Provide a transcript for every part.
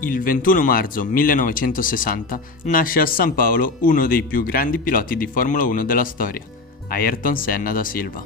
Il 21 marzo 1960 nasce a San Paolo uno dei più grandi piloti di Formula 1 della storia, Ayrton Senna da Silva.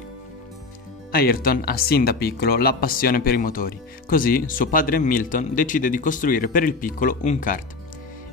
Ayrton ha sin da piccolo la passione per i motori, così suo padre Milton decide di costruire per il piccolo un kart.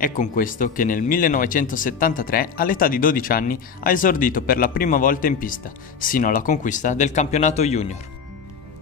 È con questo che nel 1973, all'età di 12 anni, ha esordito per la prima volta in pista, sino alla conquista del campionato junior.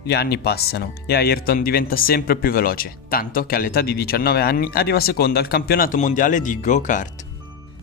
Gli anni passano e Ayrton diventa sempre più veloce, tanto che all'età di 19 anni arriva secondo al campionato mondiale di go-kart.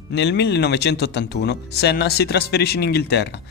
Nel 1981 Senna si trasferisce in Inghilterra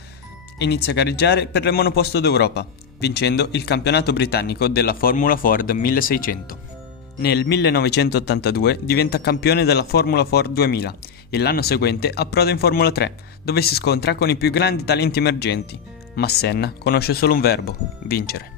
e inizia a gareggiare per il monoposto d'Europa, vincendo il campionato britannico della Formula Ford 1600. Nel 1982 diventa campione della Formula Ford 2000 e l'anno seguente approda in Formula 3, dove si scontra con i più grandi talenti emergenti, ma Senna conosce solo un verbo, vincere.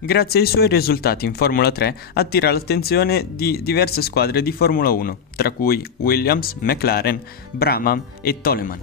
Grazie ai suoi risultati in Formula 3 attira l'attenzione di diverse squadre di Formula 1, tra cui Williams, McLaren, Brabham e Toleman.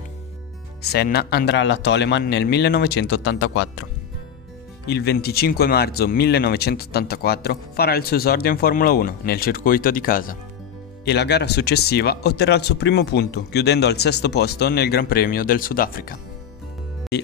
Senna andrà alla Toleman nel 1984. Il 25 marzo 1984 farà il suo esordio in Formula 1 nel circuito di casa e la gara successiva otterrà il suo primo punto, chiudendo al sesto posto nel Gran Premio del Sudafrica.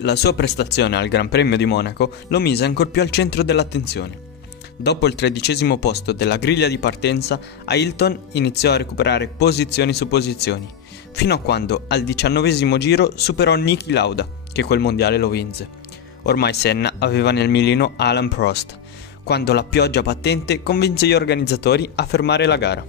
La sua prestazione al Gran Premio di Monaco lo mise ancor più al centro dell'attenzione. Dopo il tredicesimo posto della griglia di partenza, Ailton iniziò a recuperare posizioni su posizioni, fino a quando al diciannovesimo giro superò Niki Lauda, che quel mondiale lo vinse. Ormai Senna aveva nel mirino Alan Prost, quando la pioggia battente convinse gli organizzatori a fermare la gara.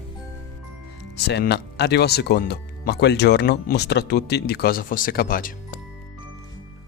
Senna arrivò secondo, ma quel giorno mostrò a tutti di cosa fosse capace.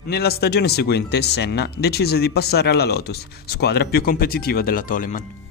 Nella stagione seguente Senna decise di passare alla Lotus, squadra più competitiva della Toleman.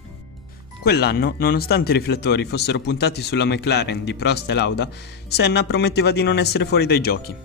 Quell'anno, nonostante i riflettori fossero puntati sulla McLaren di Prost e Lauda, Senna prometteva di non essere fuori dai giochi.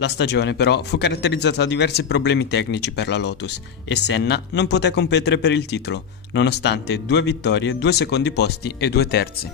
La stagione però fu caratterizzata da diversi problemi tecnici per la Lotus e Senna non poté competere per il titolo, nonostante due vittorie, due secondi posti e due terzi.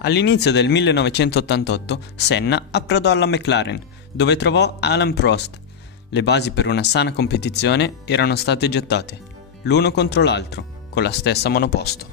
All'inizio del 1988 Senna approdò alla McLaren, dove trovò Alan Prost, le basi per una sana competizione erano state gettate, l'uno contro l'altro, con la stessa monoposto.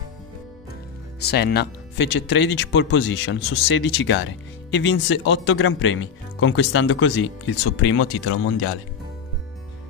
Senna fece 13 pole position su 16 gare e vinse 8 Gran Premi, conquistando così il suo primo titolo mondiale.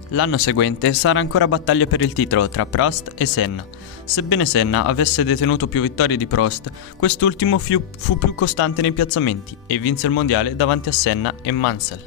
L'anno seguente sarà ancora battaglia per il titolo tra Prost e Senna. Sebbene Senna avesse detenuto più vittorie di Prost, quest'ultimo fu, fu più costante nei piazzamenti e vinse il mondiale davanti a Senna e Mansell.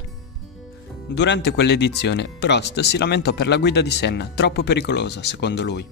Durante quell'edizione, Prost si lamentò per la guida di Senna, troppo pericolosa, secondo lui.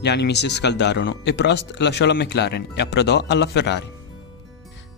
Gli animi si scaldarono e Prost lasciò la McLaren e approdò alla Ferrari.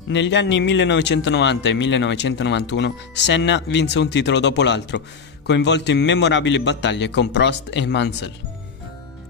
Negli anni 1990 e 1991 Senna vinse un titolo dopo l'altro, coinvolto in memorabili battaglie con Prost e Mansell.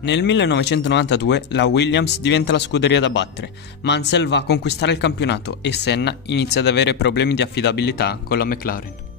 Nel 1992 la Williams diventa la scuderia da battere, Mansell va a conquistare il campionato e Senna inizia ad avere problemi di affidabilità con la McLaren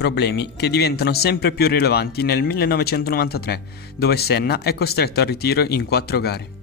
problemi che diventano sempre più rilevanti nel 1993, dove Senna è costretto al ritiro in quattro gare.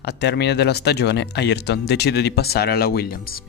A termine della stagione, Ayrton decide di passare alla Williams.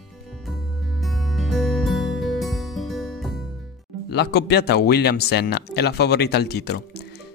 L'accoppiata Williams-Senna è la favorita al titolo.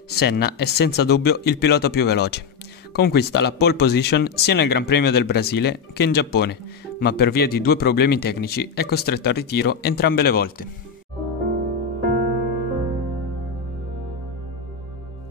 Senna è senza dubbio il pilota più veloce. Conquista la pole position sia nel Gran Premio del Brasile che in Giappone, ma per via di due problemi tecnici è costretto al ritiro entrambe le volte.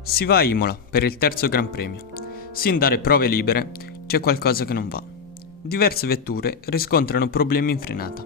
Si va a Imola per il terzo Gran Premio. Sin dare prove libere c'è qualcosa che non va. Diverse vetture riscontrano problemi in frenata.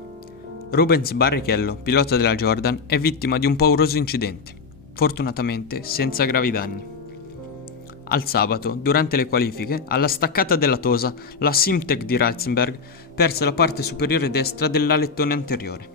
Rubens Barrichello, pilota della Jordan, è vittima di un pauroso incidente, fortunatamente senza gravi danni. Al sabato, durante le qualifiche, alla staccata della Tosa, la Simtech di Ratzenberg perse la parte superiore destra dell'alettone anteriore.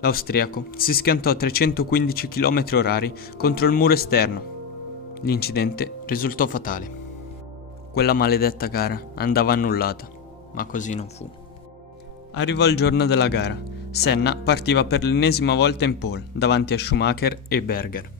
L'austriaco si schiantò a 315 km/h contro il muro esterno L'incidente risultò fatale. Quella maledetta gara andava annullata, ma così non fu. Arrivò il giorno della gara. Senna partiva per l'ennesima volta in pole davanti a Schumacher e Berger.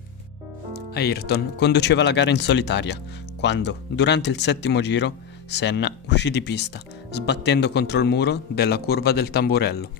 Ayrton conduceva la gara in solitaria, quando, durante il settimo giro, Senna uscì di pista, sbattendo contro il muro della curva del tamburello.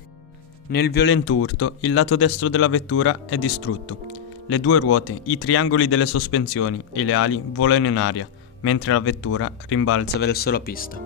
Nel violento urto, il lato destro della vettura è distrutto. Le due ruote, i triangoli delle sospensioni e le ali volano in aria, mentre la vettura rimbalza verso la pista.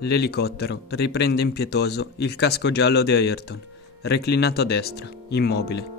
L'elicottero riprende impietoso il casco giallo di Ayrton, reclinato a destra, immobile.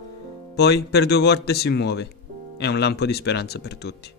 Poi per due volte si muove. È un lampo di speranza per tutti,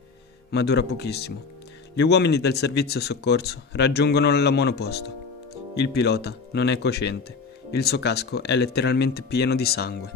ma dura pochissimo. Gli uomini del servizio soccorso raggiungono il monoposto. Il pilota non è cosciente il suo casco è letteralmente pieno di sangue.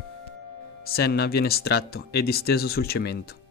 Senna viene estratto e disteso sul cemento.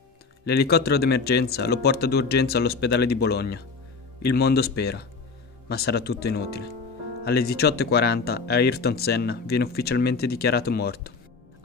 L'elicottero d'emergenza lo porta d'urgenza all'ospedale di Bologna. Il mondo spera, ma sarà tutto inutile. Alle 18.40 Ayrton Senna viene ufficialmente dichiarato morto.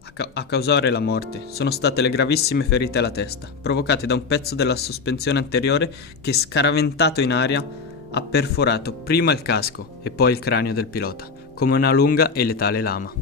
A, ca- a, causare la morte sono state le gravissime ferite alla testa, provocate da un pezzo della sospensione anteriore che, scaraventato in aria, ha perforato prima il casco e poi il cranio del pilota, come una lunga e letale lama.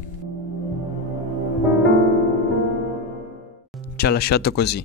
Ci ha lasciato così,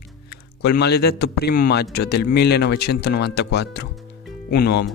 quel maledetto primo maggio del 1994, un uomo,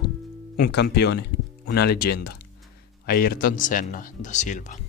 un campione, una leggenda, Ayrton Senna da Silva.